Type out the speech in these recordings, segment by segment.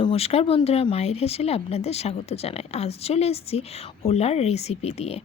নমস্কার বন্ধুরা, মায়ের হেসেলে আপনাদের স্বাগত জানাই। আজ চলে এসেছি ওলার রেসিপি দিয়ে।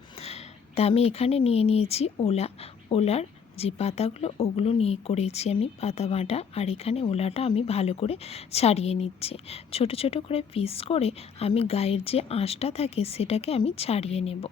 তা আমি এখানে নিয়ে নিয়েছি ওলা। ওলার যে পাতাগুলো, ওগুলো নিয়ে করেছি আমি, পাতা বাটা। আর এখানে ওলাটা আমি ভালো করে ছাড়িয়ে নিচ্ছি। ছোট ছোট করে পিস করে আমি গায়ের যে আঁশটা থাকে, সেটাকে আমি ছাড়িয়ে নেব।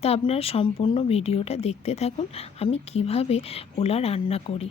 তা আপনারা সম্পূর্ণ ভিডিওটা দেখতে থাকুন, আমি কীভাবে ওলা রান্না করি।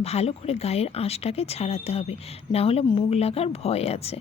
ভালো করে গায়ের আঁশটাকে ছাড়াতে হবে। না হলে মুখ লাগার ভয় আছে।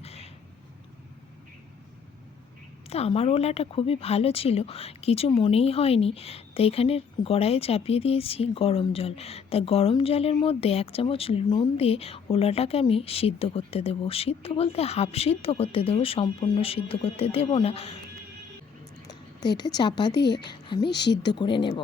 তা আমার ওলাটা খুবই ভালো ছিল, কিছু মনেই হয়নি। তো এখানে গড়াইয়ে চাপিয়ে দিয়েছি গরম জল। তা গরম জলের মধ্যে এক চামচ নুন দিয়ে ওলাটাকে আমি সিদ্ধ করতে দেব। সিদ্ধ বলতে হাফ সিদ্ধ করতে দেবো, সম্পূর্ণ সিদ্ধ করতে দেব না। তো এটা চাপা দিয়ে আমি সিদ্ধ করে নেব।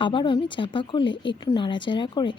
আবারও আমি চাপা খুলে একটু নাড়াচাড়া করে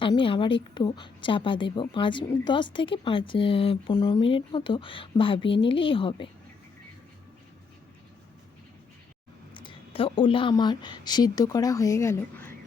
আমি আবার একটু চাপা দেব। পাঁচ, দশ থেকে পাঁচ পনেরো মিনিট মতো ভাবিয়ে নিলেই হবে। তা ওলা আমার সিদ্ধ করা হয়ে গেল।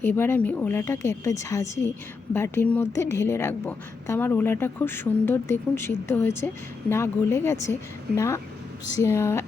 এবার আমি ওলাটাকে একটা ঝাঁঝি বাটির মধ্যে ঢেলে রাখব। তা আমার ওলাটা খুব সুন্দর দেখুন সিদ্ধ হয়েছে, না গলে গেছে, না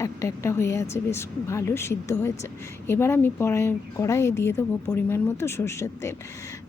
একটা একটা হয়ে আছে, বেশ ভালো, সিদ্ধ হয়েছে। এবার আমি পড়ায়, কড়াইয়ে দিয়ে দেবো পরিমাণ মতো সর্ষের তেল।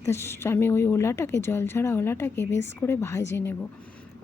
তা আমি ওই ওলাটাকে, জল ঝরা ওলাটাকে বেশ করে ভাজে নেব।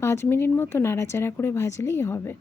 পাঁচ মিনিট মতো নাড়াচাড়া করে ভাজলেই হবে।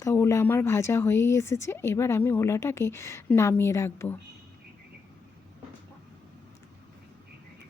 তা ওলা আমার ভাজা হয়েই এসেছে। এবার আমি ওলাটাকে নামিয়ে রাখব।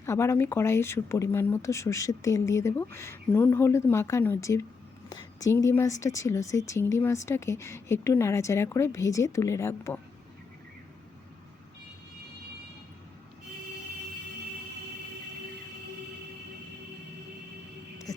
আবার আমি কড়াইয়ে পরিমাণ মতো সর্ষের তেল দিয়ে দেব। নুন, হলুদ মাখানো যে চিংড়ি মাছটা ছিল, সেই চিংড়ি মাছটাকে একটু নাড়াচাড়া করে ভেজে তুলে রাখব।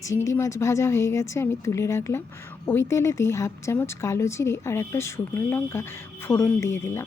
চিংড়ি মাছ ভাজা হয়ে গেছে, আমি তুলে রাখলাম। ওই তেলেতেই হাফ চামচ কালো জিরে আর একটা শুকনো লঙ্কা ফোড়ন দিয়ে দিলাম।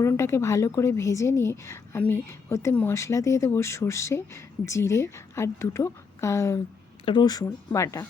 ফোড়নটাকে ভালো করে ভেজে নিয়ে আমি ওতে মশলা দিয়ে দেবো সর্ষে, জিরে আর দুটো রসুন বাটা।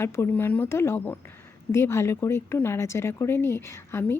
আর পরিমাণ মতো লবণ দিয়ে ভালো করে একটু নাড়াচাড়া করে নিয়ে আমি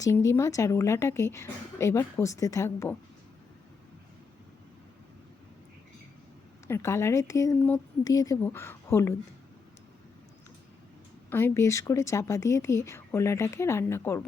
চিংড়ি মাছ আর ওলাটাকে এবার কষতে থাকব। আর কালারে দিয়ে দিয়ে দেবো হলুদ। আমি বেশ করে চাপা দিয়ে দিয়ে ওলাটাকে রান্না করব।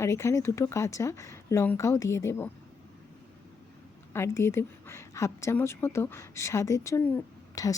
আর এখানে দুটো কাঁচা লঙ্কাও দিয়ে দেব। আর দিয়ে দেব হাফ চামচ মতো স্বাদের জন্য,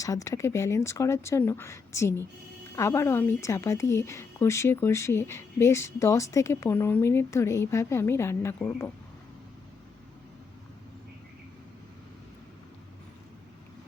স্বাদটাকে ব্যালেন্স করার জন্য চিনি। আবারও আমি চাপা দিয়ে কষিয়ে কষিয়ে বেশ দশ থেকে পনেরো মিনিট ধরে এইভাবে আমি রান্না করব।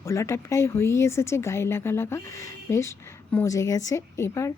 ওলাটা প্রায় হয়েই এসেছে, গায়ে লাগা লাগা। বেশ, মজে গেছে। এবার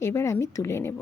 এবার আমি তুলে নেব।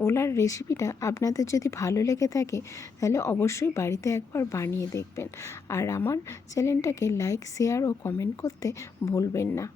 ওলার রেসিপিটা আপনাদের যদি ভালো লেগে থাকে, তাহলে অবশ্যই বাড়িতে একবার বানিয়ে দেখবেন। আর আমার চ্যানেলটাকে লাইক শেয়ার ও কমেন্ট করতে ভুলবেন না।